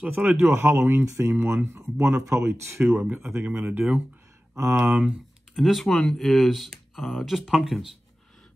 So I thought I'd do a Halloween theme one, one of probably two I'm, i think I'm going to do. Um, and this one is uh, just pumpkins.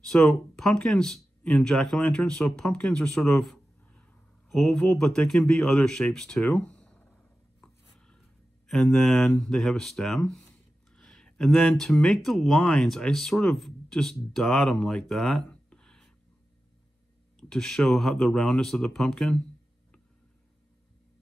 So pumpkins in jack-o'-lanterns, so pumpkins are sort of oval, but they can be other shapes too. And then they have a stem. And then to make the lines, I sort of just dot them like that to show how the roundness of the pumpkin.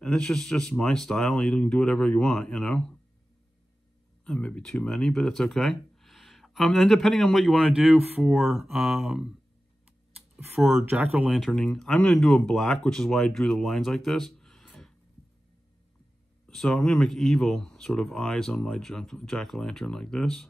And it's just, just my style. You can do whatever you want, you know. And maybe too many, but it's okay. Um, and depending on what you want to do for um, for jack-o'-lanterning, I'm going to do a black, which is why I drew the lines like this. So I'm going to make evil sort of eyes on my jack-o'-lantern like this.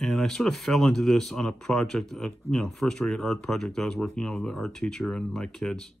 And I sort of fell into this on a project, a, you know, first grade art project I was working on with the art teacher and my kids.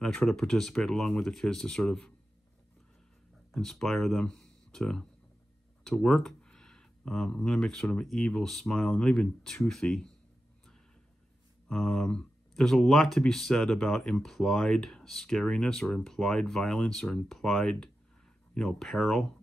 And I try to participate along with the kids to sort of inspire them to to work. Um, I'm going to make sort of an evil smile, not even toothy. Um, there's a lot to be said about implied scariness or implied violence or implied, you know, peril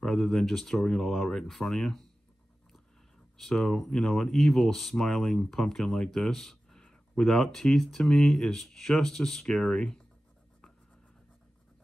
rather than just throwing it all out right in front of you. So, you know, an evil smiling pumpkin like this without teeth to me is just as scary,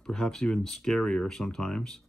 perhaps even scarier sometimes,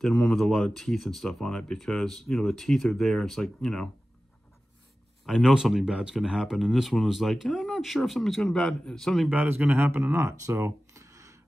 than one with a lot of teeth and stuff on it because, you know, the teeth are there. It's like, you know, I know something bad's going to happen. And this one was like, I'm not sure if something's going to bad, something bad is going to happen or not. So,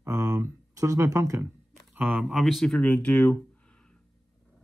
um, so this is my pumpkin. Um, obviously, if you're going to do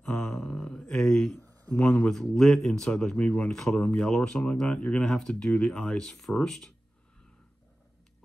uh, a one with lit inside, like maybe you want to color them yellow or something like that, you're going to have to do the eyes first.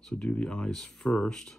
So do the eyes first.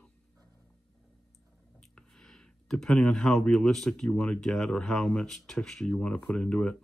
Depending on how realistic you want to get or how much texture you want to put into it.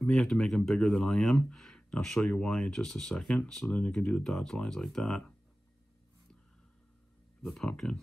You may have to make them bigger than I am. I'll show you why in just a second. So then you can do the dots lines like that. The pumpkin.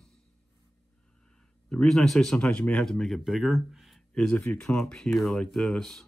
The reason I say sometimes you may have to make it bigger is if you come up here like this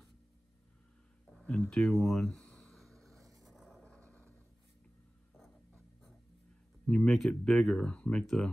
and do one, and you make it bigger, make the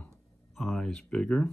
eyes bigger,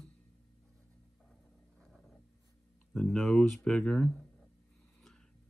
the nose bigger,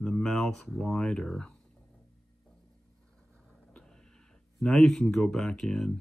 the mouth wider. Now you can go back in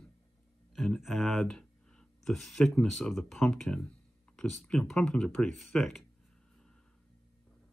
and add the thickness of the pumpkin because you know pumpkins are pretty thick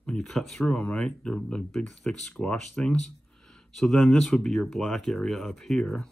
when you cut through them, right? They're like big, thick squash things. So then this would be your black area up here.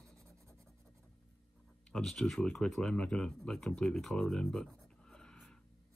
I'll just do this really quickly. I'm not going to like completely color it in, but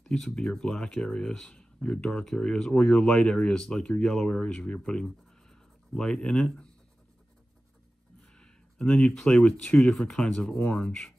these would be your black areas, your dark areas, or your light areas, like your yellow areas if you're putting light in it. And then you'd play with two different kinds of orange,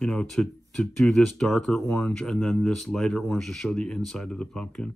you know, to to do this darker orange and then this lighter orange to show the inside of the pumpkin.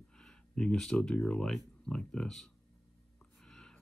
You can still do your light like this.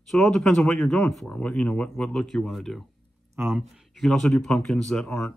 So it all depends on what you're going for, what you know, what, what look you want to do. Um, you can also do pumpkins that aren't,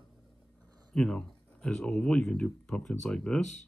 you know, as oval. You can do pumpkins like this.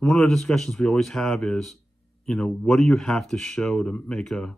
And one of the discussions we always have is, you know, what do you have to show to make a,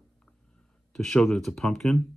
to show that it's a pumpkin?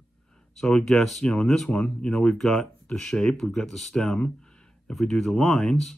So I would guess, you know, in this one, you know, we've got the shape, we've got the stem. If we do the lines,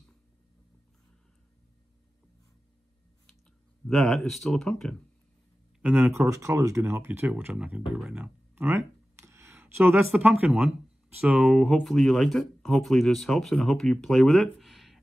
that is still a pumpkin. And then, of course, color is going to help you too, which I'm not going to do right now. All right? So that's the pumpkin one. So hopefully you liked it. Hopefully this helps, and I hope you play with it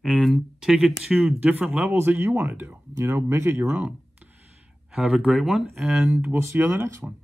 and take it to different levels that you want to do. You know, make it your own. Have a great one, and we'll see you on the next one.